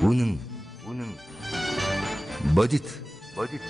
Үнэн. Үнэн. Бодит. Бодит.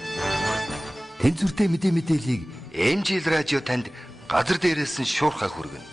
Тэнцвэртэй мэдээ мэдээллийг MJL радио танд газар дээрээс нь шуурхай хүргэнэ.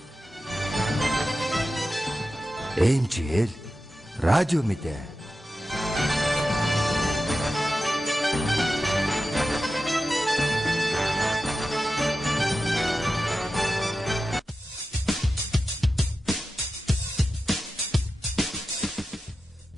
MJL радио мэдээ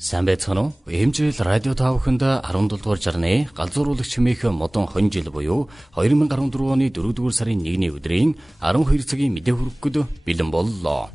Сайн байцгаана уу? Эмжил радио таавханд 17 дугаар жарны галзууруулагч хэмээх модон хон жил буюу 2014 оны 4 дугаар сарын 1-ний өдрийн 12 цагийн мэдээ хүргэхэд бэлэн боллоо.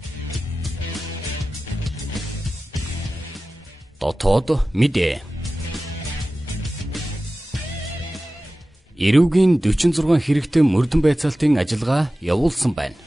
Дотоод мэдээ. Эрүүгийн 46 хэрэгтэй мөрдөн байцаалтын ажиллагаа явуулсан байна.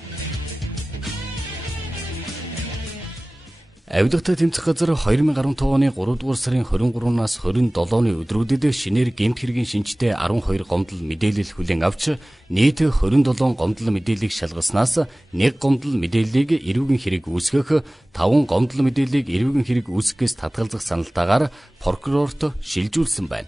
Авилгатай тэмцэх газар 2015 оны 3 дугаар сарын 23-наас 27-ны өдрүүдэд шинээр гемт хэргийн шинжтэй 12 гомдол мэдээлэл хүлээн авч нийт 27 гомдол мэдээллийг шалгаснаас 1 гомдол мэдээллийг эрүүгийн хэрэг үүсгэх, 5 гомдол мэдээллийг эрүүгийн хэрэг үүсгэхээс татгалзах саналтаагаар прокурорт шилжүүлсэн байна.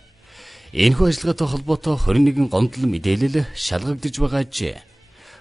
Энэхүү ажиллагаатай холбоотой 21 гомдол мэдээлэл шалгагдж байгаа ажээ.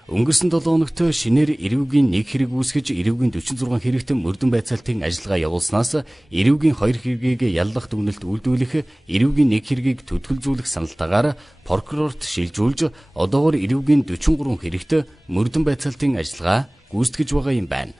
Өнгөрсөн 7 хоногт шинээр эрүүгийн нэг хэрэг үүсгэж эрүүгийн 46 хэрэгтэн мөрдөн байцаалтын ажиллагаа явуулснаас эрүүгийн 2 хэргийг яллах дүгнэлт үйлдвэрлэх эрүүгийн нэг хэргийг төтгөлзүүлэх саналтаагаар прокурорт шилжүүлж одоогор эрүүгийн 43 хэрэгт мөрдөн байцаалтын ажиллагаа гүйцэтгэж байгаа юм байна.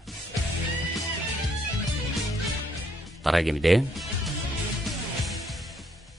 Дараагийн мэдээ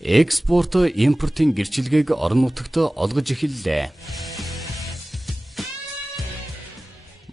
Экспорт импортын гэрчилгээг орон нутагт олгож эхэллээ.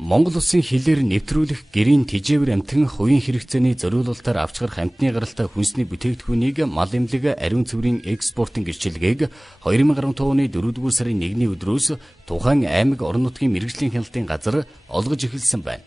Монгол улсын хилээр нэвтрүүлэх гэрийн тижээвэр амтан хувийн хэрэгцээний зориулалтаар авч гарах амтны гаралтай хүнсний бүтээгдэхүүнийг мал эмнэлэг ариун цэврийн экспортын гэрчилгээг 2015 оны 4-р сарын 1-ний өдрөөс тухайн аймаг орон нутгийн мэрэгжлийн хяналтын газар олгож эхэлсэн байна.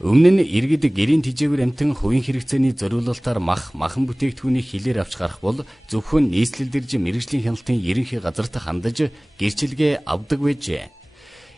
Өмнө нь иргэд гэрийн тижээвэр амтан хувийн хэрэгцээний зориулалтаар мах, махан бүтээгдэхүүнийг хилээр авч гарах бол зөвхөн нийслэлдэрж мэрэгжлийн хяналтын ерөнхий газарт хандаж гэрчилгээ авдаг байжээ.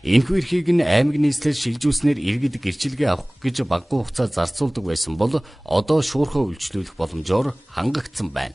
Энэхүү эрхийг нь аймаг нийслэл шилжүүлснээр иргэд гэрчилгээ авах гэж баггүй хугацаа зарцуулдаг байсан бол одоо шуурхаа үйлчлүүлэх боломжоор хангагдсан байна.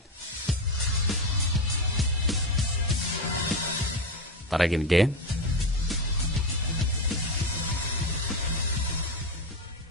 Дараагийн мэдээ.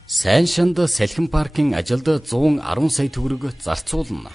Сайн шанд салхин паркын ажилд 110 сая төгрөг зарцуулна.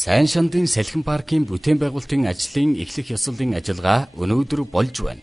Сайн шандын салхин паркийн бүтээн байгуулалтын ажлын эхлэх ёслолын ажиллагаа өнөөдөр болж байна.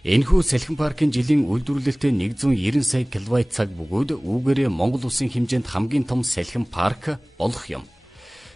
Энэхүү салхин паркийн жилийн үйлдвэрлэлтэд 190 сая кВт цаг бөгөөд үүгээрээ Монгол улсын хэмжээнд хамгийн том салхин парк болох юм.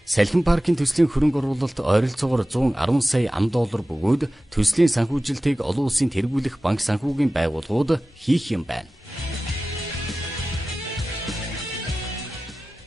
Салхин паркийн төслийн хөрөнгө оруулалт ойролцоогоор 110 сая ам доллар бөгөөд төслийн санхүүжилтийг олон улсын тэргүүлэх банк санхүүгийн байгууллагууд хийх юм байна.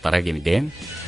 Дараагийн мэдээ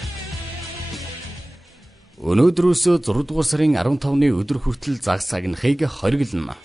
Өнөөдрөөс 6 дугаар сарын 15-ны өдөр хүртэл загас агнахыг хориглоно.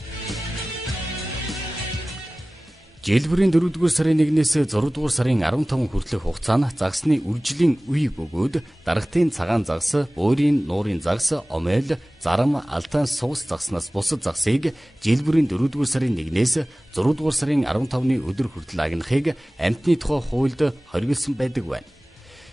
Жилбэрийн 4 дугаар сарын 1-ээс 6 дугаар сарын 15 хүртэлх хугацаанд загсны үржлийн үе бөгөөд дарагтын цагаан загас, буурийн нуурын загас, омойл, зарам, алтан суус загснаас бусад загсыг жилбэрийн 4 дугаар сарын 1-ээс 6 дугаар сарын 15-ны өдөр хүртэл агнахыг амтны тухай хуульд хориглосон байдаг байна.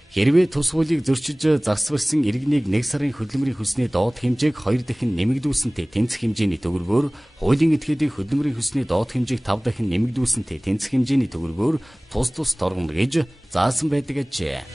Хэрвээ тус хуулийг зөрчиж засварсан иргэнийг 1 сарын хөдөлмөрийн хүсний доод хэмжээг 2 дахин нэмэгдүүлсэнтэй тэнцэх хэмжээний төгрөгөөр хуулийн этгээдийн хөдөлмөрийн хүсний доод хэмжээг 5 дахин нэмэгдүүлсэнтэй тэнцэх хэмжээний төгрөгөөр тус тус торгоно гэж заасан байдаг ажээ.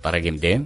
Дараагийн дэм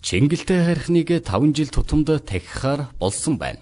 Чингэлтэй харихныг 5 жил тутамд тахихаар болсон байна.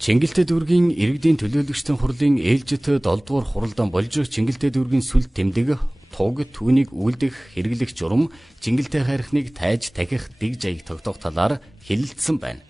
Чингэлтэй дүүргийн иргэдийн төлөөлөгчдийн хурлын ээлжит 7 дугаар хуралдаан болж Чингэлтэй дүүргийн сүлд тэмдэг туг түүнийг үйлдэх хэрэглэх журам Чингэлтэй хайрхныг тайж тахих дэг жаяг тогтоох талаар хэлэлцсэн байна.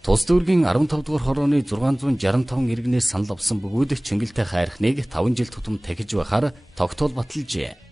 Тус дүүргийн 15 дугаар хорооны 665 иргэнээс санал авсан бөгөөд Чингэлтэй хайрхныг 5 жил тутам тахиж байхаар тогтоол баталжээ.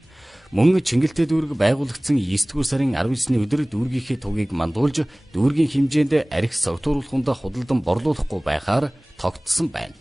Мөн Чингэлтэй дүүрэг байгуулагдсан 9 дугаар сарын 19-ний өдөр дүүргийнхээ тугийг мандуулж дүүргийн хэмжээнд арх согтууруулахунд худалдан борлуулахгүй байхаар тогтсон байна.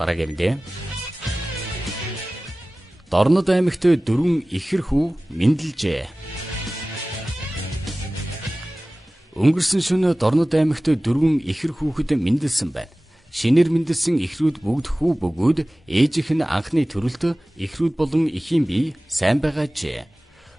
Дараагийн мэдээ. Дорнод аймагт дөрвөн ихэр хүү мэндэлжээ. Өнгөрсөн шөнө Дорнод аймагт дөрвөн ихэр хүүхэд мэндэлсэн байна. Шинээр мэндэлсэн ихрүүд бүгд хүү бөгөөд ээжийнх нь анхны төрөлтөө ихрүүд болон эхийн бие сайн байгаажээ.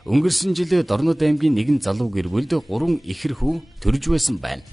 Өнгөрсөн жилээ Дорнод аймгийн нэгэн залуу гэр бүлд 3 ихэр хүү төрж байсан байна.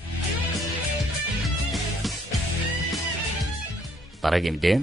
Дараагийн мэдээ.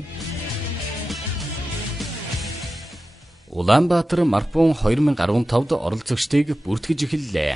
Улаанбаатар Марпун 2015-д оролцогчдыг бүртгэж эхэллээ.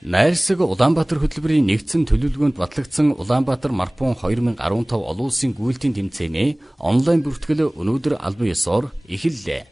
Найрсаг Улаанбаатар хөтөлбөрийн нэгдсэн төлөвлөгөөнд батлагдсан Улаанбаатар Марпун 2015 олон улсын гүйлтийн тэмцээний онлайн бүртгэл өнөөдөр албан ёсоор эхэллээ.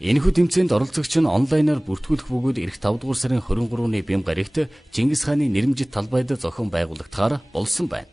Энэхүү тэмцээнд оролцогч нь онлайнаар бүртгүүлэх бөгөөд эх 5 дугаар сарын 23-ны бям гарагт Чингис хааны нэрмжит талбайд зохион байгуулагдахаар болсон байна.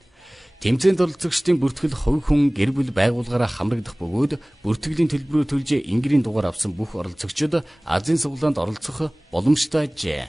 Тэмцээнд оролцогчдын бүртгэл хувь хүн гэр бүл байгууллагаараа хамрагдах бөгөөд бүртгэлийн төлбөрөөр төлж ингэрийн дугаар авсан бүх оролцогчид Азийн суглаанд оролцох боломжтой ажээ.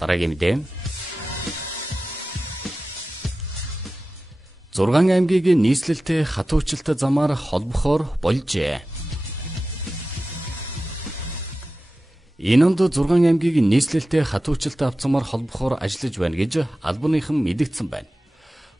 Дараагийн мэдээ. 6 аймгийг нийслэлтэй хатуучилт замаар холбохоор болжээ. Энэ онд 6 аймгийг нийслэлтэй хатуучилт авцмаар холбохоор ажиллаж байна гэж албаныхан мэдгдсэн байна.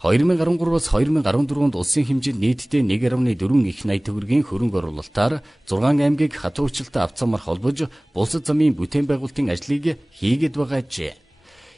2013-аас 2014 онд улсын хэмжээнд нийтдээ 1.4 их найт төгрөгийн хөрөнгө оруулалтаар 6 аймгийг хатуучлалтай авцаамаар холбож бусад замын бүтээн байгуулалтын ажлыг хийгээд байгаа ажээ.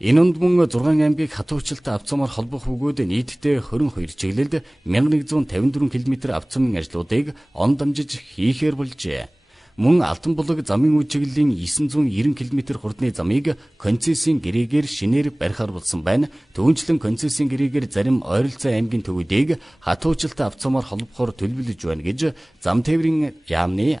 Энэ онд мөн 6 аймгийг хатуучлалтай авцаамаар холбох бөгөөд нийтдээ 22 чиглэлд 1154 км авцамын ажлуудыг он дамжиж хийхээр болжээ мөн Алтан булаг замын үе чиглэлийн 990 км хурдны замыг концессийн гэрээгээр шинээр барихаар болсон байна. Түүнчлэн концессийн гэрээгээр зарим ойролцоо аймгийн төвүүдийг хатуучлалтай авцамаар холбохоор төлөвлөж байна гэж зам тээврийн яамны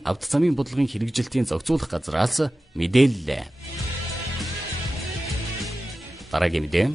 авто замын бодлогын хэрэгжилтийн зохицуулах газраас мэдээллээ. Дараагийн мэдээ.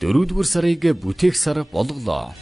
Дөрөвдүгээр сарыг бүтээх сар болголоо.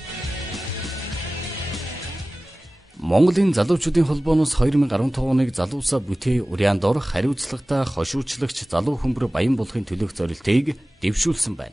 Монголын залуучуудын холбооноос 2015 оныг залуусаа бүтээ урьяан дор хариуцлагатай хошуучлагч залуу хөмбөр баян болохын төлөөх зорилтыг дэвшүүлсэн байна.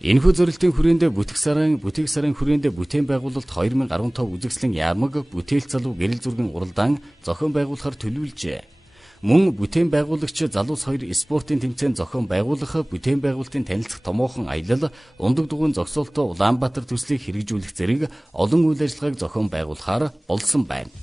Энэхүү зорилтын хүрээнд бүтэх сарын бүтээх сарын хүрээнд бүтээн байгуулалт 2015 үзэсгэлэн яамаг бүтээл залуу гэрэл зургийн уралдаан зохион байгуулахар төлөвлөжээ. Мөн бүтээн байгуулагч залуус хоёр спортын тэмцээн зохион байгуулах, бүтээн байгуулалтын танилцах томоохон аялал, ундаг дугуйн зогсоолтоо Улаанбаатар төслийг хэрэгжүүлэх зэрэг олон үйл ажиллагааг зохион байгуулахаар болсон байна.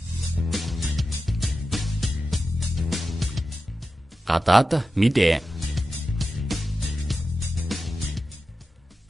Гадаад мэдээ.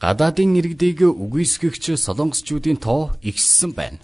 Гадаадын иргэдийг үгүйсгэгч солонгосчуудын тоо ихссэн байна.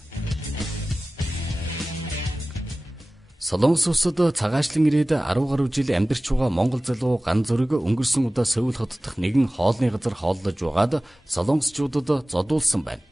Солонгос улсад цагаачлан ирээд 10 гаруй жил амьдарч байгаа Монгол залуу ган зөрөг өнгөрсөн удаа Сөүл хот дахь нэгэн хоолны газар хооллож байгаад солонгосчуудад зодуулсан байна.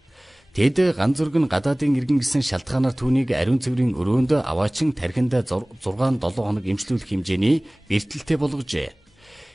Тэд ган зөрөг нь гадаадын иргэн гэсэн шалтгаанаар түүнийг ариун цэврийн өрөөнд аваачин тархинд 6 7 хоног эмчлүүлэх хэмжээний бэртэлтэй болгожээ.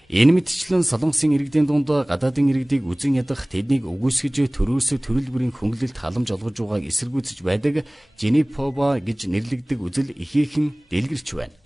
Энэ мэтчлэн Солонгосын иргэдийн дунд гадаадын иргэдийг үзен ядах тэднийг үгүйсгэж төрөөсө төрөл бүрийн хөнгөлөлт халамж олгож байгааг эсэргүүцэж байдаг Женипова гэж нэрлэгдэг үзэл ихээхэн дэлгэрч байна.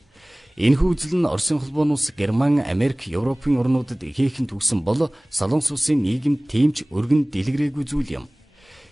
Энэхүү үзэл нь Оросын холбоон улс, Герман, Америк, Европын орнуудад ихээхэн төгсөн бол Солонгос улсын нийгэм тэмч өргөн дэлгэрээгүй зүйл юм.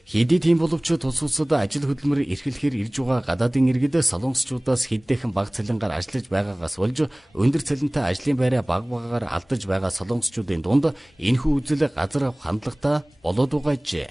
Хэдий тийм боловч тус улсад ажил хөдөлмөр эрхлэхээр ирж байгаа гадаадын иргэд солонгосчуудаас хэдийнхэн бага цалингаар ажиллаж байгаагаас болж өндөр цалинтай ажлын байраа бага багаар алдаж байгаа солонгосчуудын дунд энэхүү үзэл газар хандлагатай болоод байгаажээ.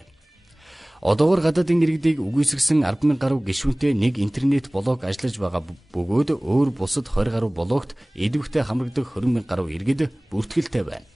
Одоогор гадаадын иргэдийг үгүйсгсэн 100000 гаруй гишүүнтэй нэг интернет блог ажиллаж байгаа бөгөөд өөр бусад 20 гаруй блогт идэвхтэй хамрагдах 20000 гаруй иргэд бүртгэлтэй байна.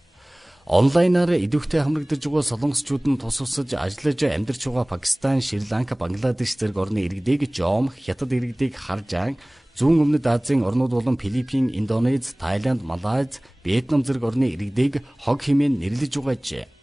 Онлайнаар идэвхтэй хамрагдаж байгаа солонгосчууд нь тус усаж ажиллаж амьдарч байгаа Пакистан, Шри-Ланка, Бангладеш зэрэг орны иргэдийг жом, хятад иргэдийг харжаан, зүүн өмнөд Азийн орнууд болон Филиппин, Индонез, Тайланд, Малайз, Вьетнам зэрэг орны иргэдийг хог хэмээн нэрлэж байгаажээ. Солонгос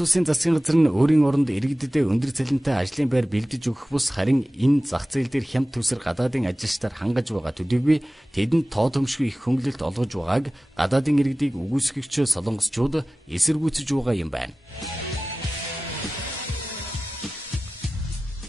улсын засгийн газар нь өөрийн оронд иргэдэд өндөр цалинтай ажлын байр бэлдэж өгөх бус харин энэ зах зээл дээр хямд төсөр гадаадын ажилчдаар хангаж байгаа төдийгүй тэдэнд тоо төмшгүй их хөнгөлөлт олгож байгааг гадаадын иргэдийг үгүйсгэгч солонгосчууд эсэргүүцэж байгаа юм байна.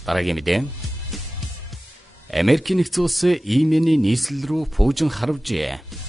Дараагийн мэдээ. Америкийн нэгдсэн улс иймэний нийслэл рүү пуужин харавжээ.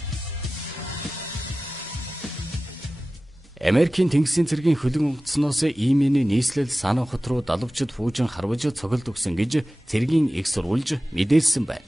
Америкийн Тэнгисийн цэргийн хөлөн онгоцноос иймээний нийслэл Санан хот руу далавчд фүүжин харваж цогөлд өгсөн гэж цэргийн их сурвалж мэдээлсэн байна.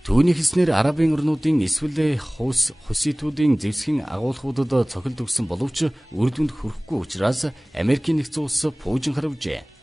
Түүний хэлснээр Арабын орнуудын эсвэл хус хуситуудын зэвсгийн агуулгуудад цохилд өгсөн боловч үр дүнд хүрэхгүй учраас Америкийн нэгдсэн улс пуужин харавжээ.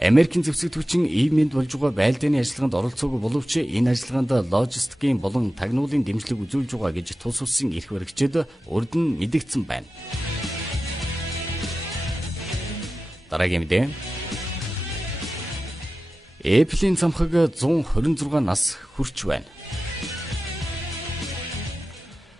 Америкийн зэвсэгтгүүчин ивмэнд болж байгаа байлдааны ажиллагаанд оролцоогүй боловч энэ ажиллагаанд логистикийн болон тагнуулын дэмжлэг үзүүлж байгаа гэж тус улсын эрх баригчид урд нь мэдгдсэн байна. Дараагийн мэдээ Apple-ийн цамхаг 126 нас хүрч байна.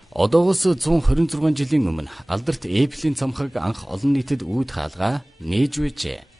Одоогоос 126 жилийн өмнө алдарт Apple-ийн цамхаг анх олон нийтэд үүд хаалгаа нээж байжээ.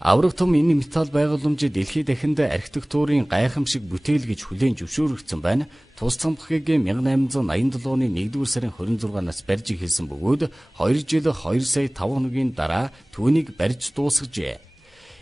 Авраг том энэ металл байгууламж дэлхийд дахинд архитектурын гайхамшиг бүтээл гэж хүлээн зөвшөөрөгдсөн байна. Тус цамхагыг 1887 оны 1-р сарын 26-наас барьж эхэлсэн бөгөөд 2 жил 2 сая 5 хоногийн дараа түүнийг барьж дуусгажээ.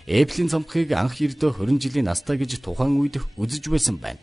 Apple-ийн цамхыг анх ердөө 20 жилийн настай гэж тухайн үед үзэж байсан байна.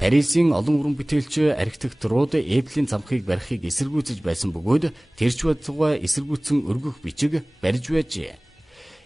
Парисын олон уран бүтээлч архитекторууд Apple-ийн цамхыг барихыг эсэргүүцэж байсан бөгөөд тэрч бацгаа эсэргүүцсэн өргөх бичиг барьж байжээ.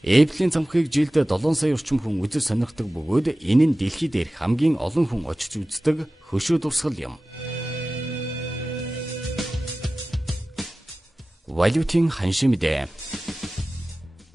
Apple-ийн цамхыг жилд 7 сая орчим хүн үзэж сонирхдаг бөгөөд энэ нь дэлхийд дээрх хамгийн олон хүн очиж үздэг хөшөө дурсгал юм. Валютын ханшийн мэдээ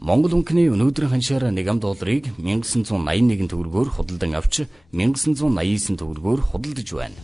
Монгол үнэний өнөөдрийн ханшаар 1 долларыг 1981 төгрөгөөр худалдан авч 1989 төгрөгөөр худалдаж байна.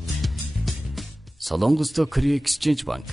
Солонгос Korea Exchange Bank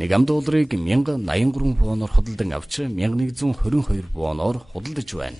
1 долларыг 1083 буоноор худалдан авч 1122 буоноор худалдаж байна.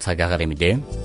Цагаагаар мэдээ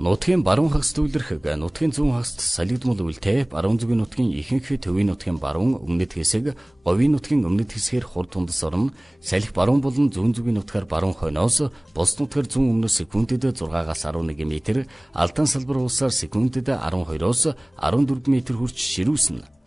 Нутгийн баруун хагас төвлөрхөг нутгийн зүүн хагаст солигдмол үйлтэй баруун зүгийн нутгийн ихэнх төвийн нутгийн баруун өмнөд хэсэг говийн нутгийн өмнөд хэсгээр хурд тундас орно. Салхи баруун болон зүүн зүгийн нутгаар баруун хойноос бус нутгаар зүүн өмнөс секундэд 6-аас 11 м алдаан салбар уусаар секундэд 12-оос 14 м хүрч ширүүснэ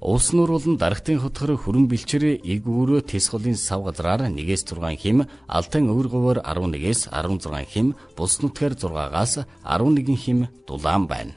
Улс нуур болон дарагтын хотгор хөрөн бэлчээр иг өрөө тис голын сав газраар 1-ээс 6 хим, алтан өвөр говоор 11-ээс 16 хим, бус нутгаар 6-аас 11 хим дулаан байна.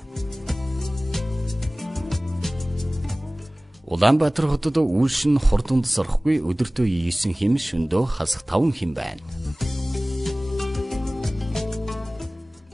Улаанбаатар хотод үйлшин хурд ундас орохгүй өдөртөө 9 хим, шөндөө хасах 5 хим байна.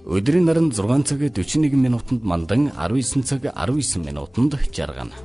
Өдрийн наран 6 цаг 41 минутанд мандан 19 цаг 19 минутанд жаргана.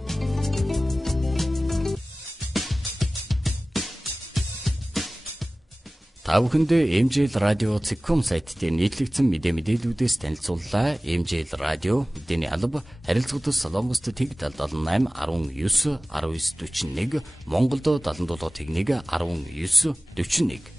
Та бүхэндээ MJL радио Цэком сайт дээр нийтлэгдсэн мэдээ мэдээллүүдээс танилцууллаа. MJL радио мэдээний алба харилцагчдад Солонгост тэг 78 19 1941 Монголд 77 тэгнэг 19 41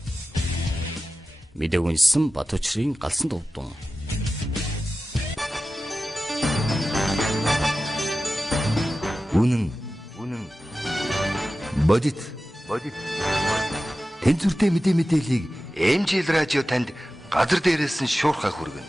Мэдээ үнсэн Батучрын галсан дувдун Үнэн. Үнэн. Бодит. Бодит Тэнцвэртэй мэдээ мэдээллийг MJL радио танд газар дээрээс нь шуурхай хүргэнэ.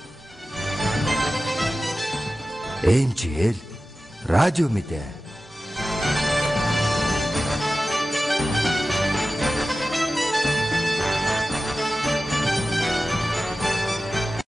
MJL радио мэдээ